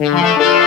You.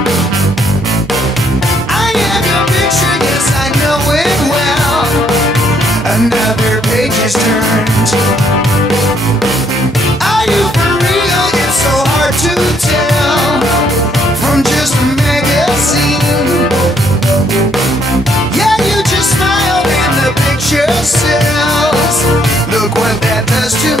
just to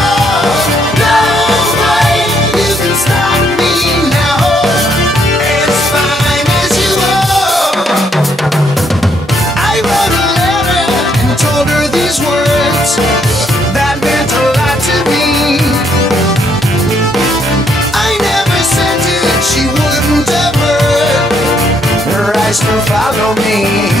me.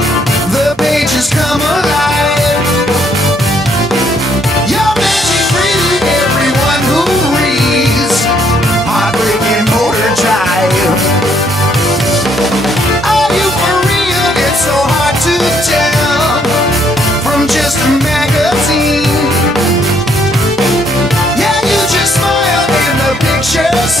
Yes.